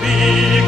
Vì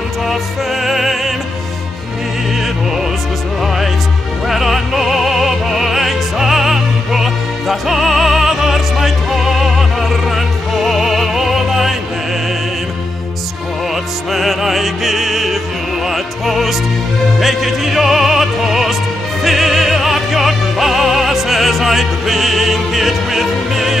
Make it your toast, fill up your glasses, I drink it with me.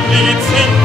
die Zinn